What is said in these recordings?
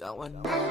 จากวันนั้น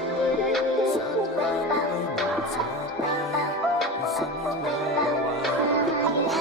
ฉันลาไม่มองเธอไปฉันไม่รู้ว่าเอาไว้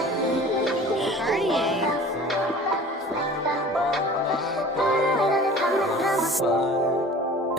Partying.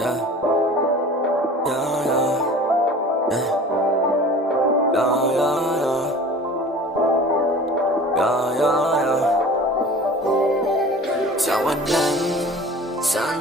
Yeah. Yeah, yeah. Yeah. Yeah, yeah, yeah. Yeah, yeah, yeah. จากวันนั้นฉั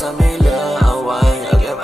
ฉันไม่เหลือเอาไว้อยากเ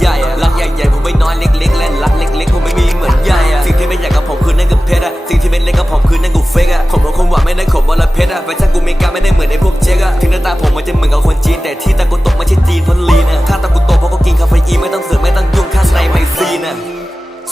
ใหญ่อะรักใหญ่ใหญ่ผมไม่น้อยเล็กเล็กและรักเล็กเล็กผมไม่มีเหมือนใหญ่อะสิ่งที่ไม่อยากกับผมคือนั่นคือเพชรอะสิ่งที่ไม่เล็กกับผมคือนั่นกูเฟกอะผมเป็นคนหวานไม่ได้ขมวลเพชรอะแฟชั่นกูเมการไม่ได้เหมือนไอ้พวกเจ๊กอะถึงหน้าตาผมมันจะเหมือนกับคนจีน แต่ที่ตากูตกไม่ใช่จีนพราะลีนอะถ้าตากูโตเพราะก็กินคาเฟอีนไม่ต้องเสือไม่ต้องยุ่งข้างในไม่ซีนอะ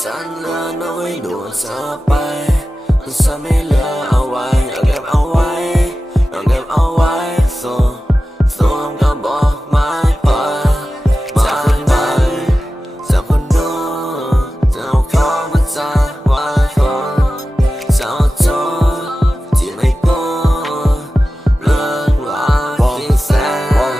ฉันลือน้อยดูเธอไปฉันไม่เหลือ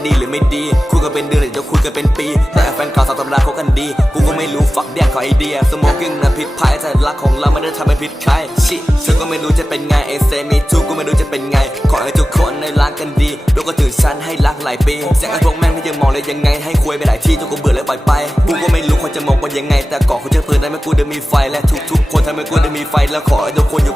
จะดีหรือไม่ดี คุยกันเป็นเดือนหรือจะคุยกันเป็นปี แต่แฟนเก่าสาวตำราเขากันดี กูก็ไม่รู้ฟักแดกขอไอเดียสโมกิ้งนะผิดพายแต่รักของเราไม่ได้ทำให้ผิดใครชิเธอก็ไม่รู้จะเป็นไงเอเซมีทูกูไม่รู้จะเป็นไง ขอให้ทุกคนในรักกันดีดูก็ถึงฉันให้รักหลายปีเสียงไอ้พวกแม่งไม่จะมองเลยยังไง ให้คุยไปหลายที่จนกูเบื่อแล้วปล่อยไป กูก็ไม่รู้คนจะมองว่ายังไง แต่ก่อนเขาจะเพื่อนได้ไหมกูจะมีไฟและทุกๆคนทำให้กูได้มีไฟแล้วขอให้ทุกคนอยู่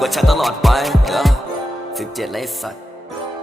กับฉันตลอดไปสิบเจ็ดไลสัตว์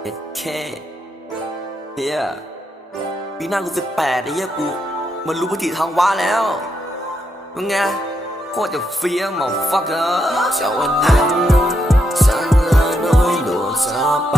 เอ็ดเคเฮีย ปีหน้ากูสิบแปดไอ้เหี้ยกู มันรู้พฤติทางว้าแล้วมึงไงโคตรจะเฟี้ยงหมอฟักเกอร์จาวันนั้นฉันละน้อยดูเธอไป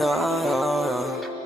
yeah, yeah.